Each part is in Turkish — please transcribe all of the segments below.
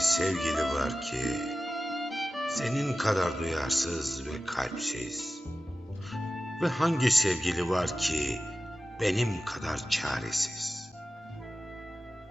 sevgili var ki senin kadar duyarsız ve kalpsiz? Ve hangi sevgili var ki benim kadar çaresiz?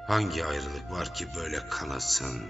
Hangi ayrılık var ki böyle kanasın,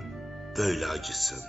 böyle acısın?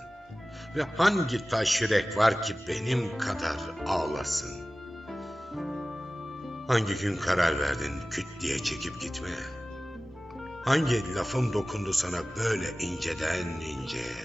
Ve hangi taş yürek var ki benim kadar ağlasın? Hangi gün karar verdin küt diye çekip gitmeye? Hangi lafım dokundu sana böyle inceden inceye?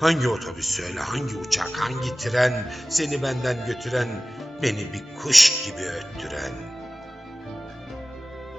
Hangi otobüs söyle, hangi uçak, hangi tren seni benden götüren, beni bir kuş gibi öttüren?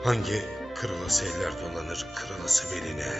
Hangi kırılası eller dolanır kırılası beline?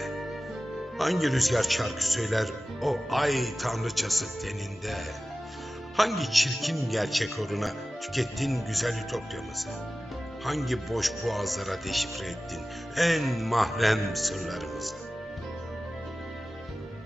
Hangi rüzgar şarkı söyler o ay tanrıçası teninde? Hangi çirkin gerçek uğruna tükettin güzel ütopyamızı? Hangi boş boğazlara deşifre ettin en mahrem sırlarımızı?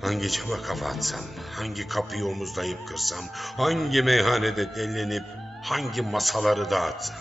Hangi çaba kafa atsam, hangi kapıyı omuzlayıp kırsam, hangi meyhanede delinip, hangi masaları dağıtsam?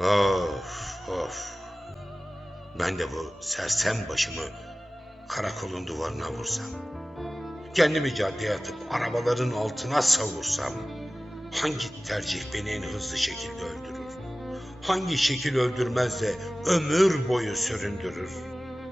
Of, of. Ben de bu sersem başımı karakolun duvarına vursam. Kendimi caddeye atıp arabaların altına savursam. Hangi tercih beni en hızlı şekilde öldürür? Hangi şekil öldürmez de ömür boyu süründürür?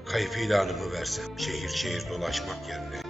Kayıp ilanımı versem şehir şehir dolaşmak yerine.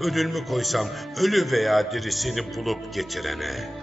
Ödül mü koysam ölü veya dirisini bulup getirene.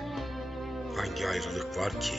Hangi ayrılık var ki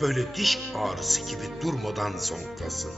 böyle diş ağrısı gibi durmadan zonklasın?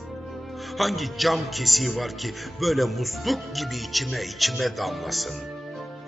Hangi cam kesiği var ki böyle musluk gibi içime içime damlasın?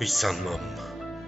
Hiç sanmam.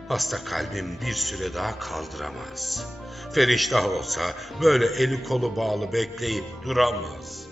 Hasta kalbim bir süre daha kaldıramaz. Feriştah olsa böyle eli kolu bağlı bekleyip duramaz.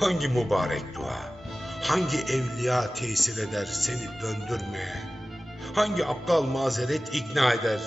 Hangi mübarek dua, hangi evliya tesir eder seni döndürmeye? Hangi aptal mazeret ikna eder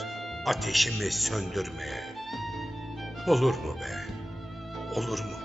ateşimi söndürmeye? Olur mu be? Olur mu?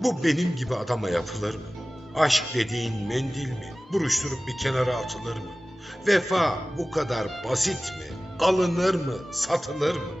Bu benim gibi adama yapılır mı? Aşk dediğin mendil mi? Buruşturup bir kenara atılır mı? Vefa bu kadar basit mi? Alınır mı? Satılır mı?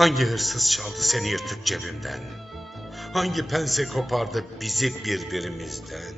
Hangi hırsız çaldı seni yırtık cebimden? Hangi pense kopardı bizi birbirimizden?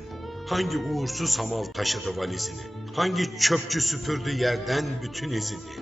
Hangi uğursuz hamal taşıdı valizini? Hangi çöpçü süpürdü yerden bütün izini?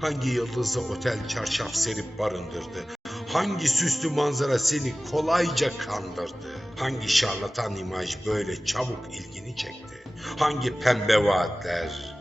Hangi yıldızlı otel çarşaf serip barındırdı? Hangi süslü manzara seni kolayca kandırdı? Hangi şarlatan imaj böyle çabuk ilgini çekti? Hangi pembe vaatler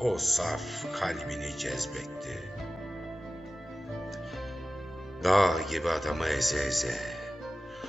o saf kalbini cezbetti? Dağ gibi adamı eze eze.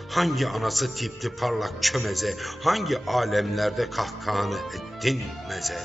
Hangi anası tipli parlak çömeze, hangi alemlerde kahkahanı ettin meze?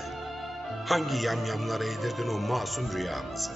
Hangi yamyamlara yedirdin o masum rüyamızı?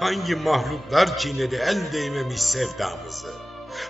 Hangi mahluklar çiğnedi el değmemiş sevdamızı?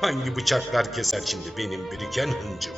Hangi bıçaklar keser şimdi benim biriken hıncımı?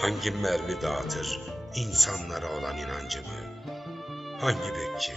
Hangi mermi dağıtır insanlara olan inancımı? Hangi bekçi,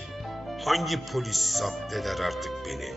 hangi polis zapt eder artık beni?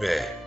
Ve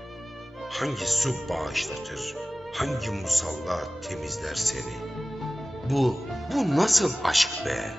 hangi su bağışlatır, hangi musalla temizler seni? Bu, bu nasıl aşk be?